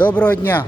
Доброго дня!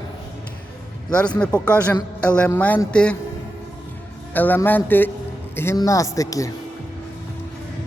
Зараз ми покажемо елементи, елементи гімнастики.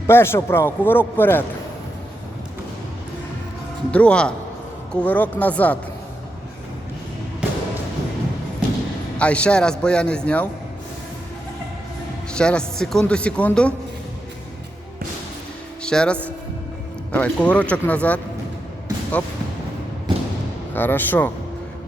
Перша вправа кувирок вперед. Друга кувирок назад. А ще раз, бо я не зняв. Ще раз, секунду, секунду. Ще раз. Давай, кувирочок назад. Оп. Хорошо.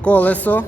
Колесо.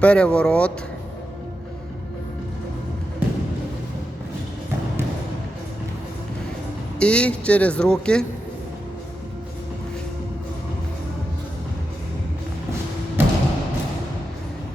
Переворот. І через руки.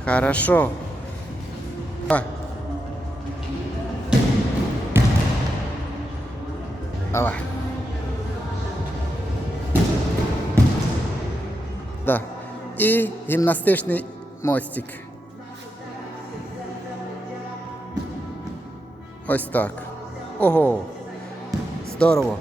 Хорошо. Давай. Да. І гімнастичний мостик. Ось так. Ого. Здорово.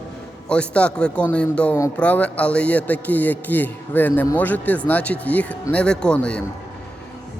Ось так виконуємо довго вправи, але є такі, які ви не можете, значить їх не виконуємо.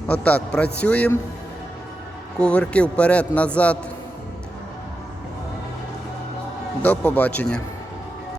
Отак працюємо. Кувирки вперед, назад. До побачення.